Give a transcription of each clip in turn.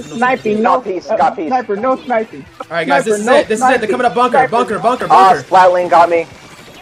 Sniping, no. Got piece, uh, got piece. Sniper, no sniping. Alright, guys, this is no it. This is it. They're coming up bunker. Sniper. Bunker, bunker, Ah, bunker. Splatling got me.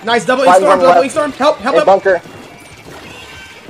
Nice double Slide E-storm, one double left. E-storm. Help, help, Hey, help. bunker.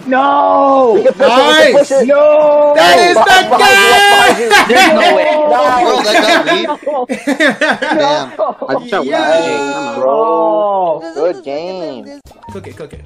No! We can push it, we can Nice. push it. No! That is Behind- behind you, behind you. There's No way. Bro, that got me. No! Damn. No! I shot Yes. Come on. Bro, good game. Cook it, cook it.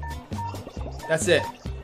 That's it.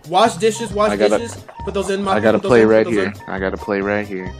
Wash dishes, wash I gotta- dishes. Put those in. My, I gotta play in, right here. in. I gotta play right here.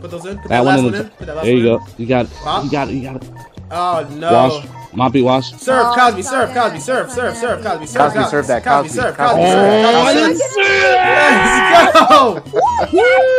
Put those in. Put That the one last in one the. in. Put that last There you one go. You got it. Pop. You got it. You got Oh no. Wash. Moppy wash. Serve, Cosby, serve, Cosby, serve, serve, serve. Cosby, serve, Cosby, serve that, Cosby, Cosby, serve, Cosby, Cosby, serve, Oh, Cosby, serve. Let's go.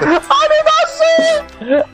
I did not see it!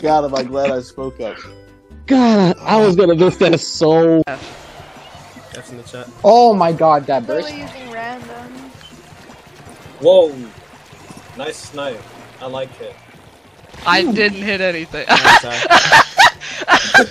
God, am I glad I spoke up. God, I was gonna miss that so. That's in the chat. Oh my god, that burst. Really using random. Whoa! Nice snipe. I like it. I didn't hit anything. I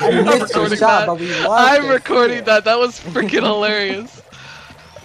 I'm recording shot, that. but we lost I'm recording that. That was freaking hilarious.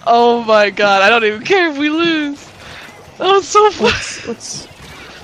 Oh my god, I don't even care if we lose. That was so fun.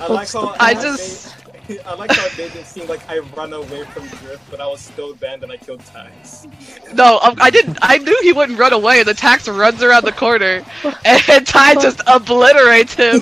I like how I I just- Made, I like how it made it seem like I run away from Drift, but I was still banned and I killed Tax. No, um, I didn't. I knew he wouldn't run away. The tax runs around the corner, and Ty just obliterates him.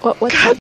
What? What's